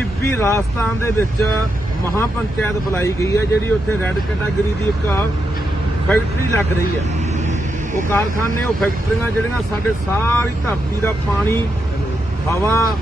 ਟਿੱਬੀ ਰਾਜਸਥਾਨ ਦੇ ਵਿੱਚ ਮਹਾ ਪੰਚਾਇਤ ਬੁਲਾਈ ਗਈ ਹੈ, ਜਿਹੜੀ ਉੱਥੇ ਰੈੱਡ ਕੈਟਾਗਰੀ ਦੀ ਇੱਕ ਫੈਕਟਰੀ ਲੱਗ ਰਹੀ ਹੈ। ਉਹ ਕਾਰਖਾਨੇ, ਉਹ ਫੈਕਟਰੀਆਂ ਜਿਹੜੀਆਂ ਸਾਡੇ ਸਾਰੀ ਧਰਤੀ ਦਾ ਪਾਣੀ, ਹਵਾ,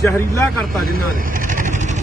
ਜ਼ਹਿਰੀਲਾ ਕਰਤਾ ਜਿਨ੍ਹਾਂ ਨੇ।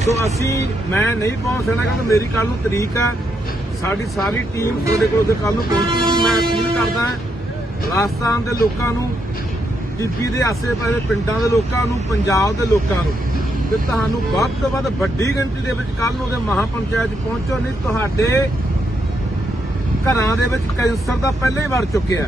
ਸੋ ਅਸੀਂ, ਮੈਂ ਨਹੀਂ ਪਹੁੰਚ ਸਕਦਾ ਕਿਉਂਕਿ ਮੇਰੀ ਕੱਲ ਨੂੰ ਤਰੀਕ ਹੈ। ਸਾਡੀ ਸਾਰੀ ਟੀਮ ਤੁਹਾਡੇ ਕੋਲ ਤੇ ਕੱਲ ਨੂੰ ਪਹੁੰਚੂਗੀ ਮੈਂ ਅਪੀਲ ਕਰਦਾ ਰਾਜਸਥਾਨ ਦੇ ਲੋਕਾਂ ਨੂੰ ਟਿੱਬੀ ਦੇ ਆਸੇ-ਪਾਸੇ ਪਿੰਡਾਂ ਦੇ ਲੋਕਾਂ ਨੂੰ, ਪੰਜਾਬ ਦੇ ਲੋਕਾਂ ਨੂੰ ਤੇ ਤੁਹਾਨੂੰ ਵੱਧ ਤੋਂ ਵੱਧ ਵੱਡੀ ਗਿਣਤੀ ਦੇ ਵਿੱਚ ਕੱਲ ਨੂੰ ਉਹਦੇ ਮਹਾ ਪੰਚਾਇਤ 'ਚ ਪਹੁੰਚੋ, ਨਹੀਂ ਤੁਹਾਡੇ ਘਰਾਂ ਦੇ ਵਿੱਚ ਕੈਂਸਰ ਦਾ ਪਹਿਲਾਂ ਹੀ ਵੜ ਚੁੱਕਿਆ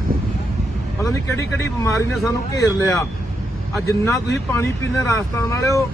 ਪਤਾ ਨਹੀਂ ਕਿਹੜੀ ਕਿਹੜੀ ਬਿਮਾਰੀ ਨੇ ਸਾਨੂੰ ਘੇਰ ਲਿਆ। ਆ ਜਿੰਨਾ ਤੁਸੀਂ ਪਾਣੀ ਪੀਂਦੇ ਰਾਜਸਥਾਨ ਵਾਲਿਓ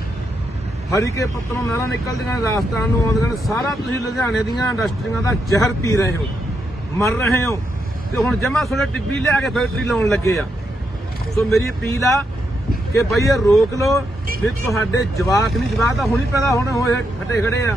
ਹਰੀਕੇ ਪੱਤਰੋਂ ਨਹਿਰਾਂ ਨਿਕਲਦੀਆਂ ਨੇ, ਰਾਜਸਥਾਨ ਨੂੰ ਆਉਂਦੀਆਂ ਨੇ, ਸਾਰਾ ਤੁਸੀਂ ਲੁਧਿਆਣੇ ਦੀਆਂ ਇੰਡਸਟਰੀਆਂ ਦਾ ਜ਼ਹਿਰ ਪੀ ਰਹੇ ਹੋ, ਮਰ ਰਹੇ ਹੋ। ਤੇ ਹੁਣ ਜਮਾ ਸੁਣੇ ਟਿੱਬੀ ਲਿਆ ਕੇ ਫੈਕਟਰੀ ਲਾਉਣ ਲੱਗੇ ਆ। ਸੋ ਮੇਰੀ ਅਪੀਲ ਆ ਕਿ ਬਈ ਇਹ ਰੋਕ ਲਓ ਵੀ ਤੁਹਾਡੇ ਜਵਾਕ ਨਹੀਂ, ਜਵਾਕ ਤਾਂ ਹੁਣੀ ਪੈਦਾ ਹੋਣੇ ਹੋਏ, ਖੱਟੇ ਖੜੇ ਆ।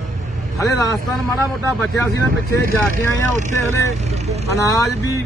ਹਲੇ ਰਾਜਸਥਾਨ ਮਾੜਾ ਮੋਟਾ ਬਚਿਆ ਸੀ ਨਾ, ਪਿੱਛੇ ਜਾ ਕੇ ਆਏ ਆ, ਉੱਥੇ ਹਲੇ ਅਨਾਜ ਵੀ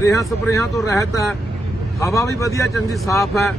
ਰੇਹਾਂ ਸਪਰੇਹਾਂ ਤੋਂ ਰਹਿਤ ਹੈ ਹਵਾ ਵੀ ਵਧੀਆ, ਚੰਗੀ, ਸਾਫ਼ ਹੈ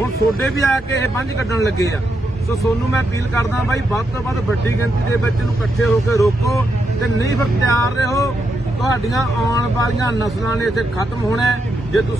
ਹੁਣ ਤੁਹਾਡੇ ਵੀ ਆ ਕੇ ਇਹ ਬੰਝ ਕੱਢਣ ਲੱਗੇ ਆ। ਸੋ ਸੋਨੂੰ ਮੈਂ ਅਪੀਲ ਕਰਦਾ ਬਾਈ ਵੱਧ ਤੋਂ ਵੱਧ ਵੱਡੀ ਗਿਣਤੀ ਦੇ ਵਿੱਚ ਨੂੰ ਇਕੱਠੇ ਹੋ ਕੇ ਰੋਕੋ ਤੇ ਨਹੀਂ ਫਿਰ ਤਿਆਰ ਰਹੋ। ਤੁਹਾਡੀਆਂ ਆਉਣ ਵਾਲੀਆਂ ਨਸਲਾਂ ਨੇ ਇੱਥੇ ਖਤਮ ਹੋਣਾ ਜੇ ਤੁਸੀਂ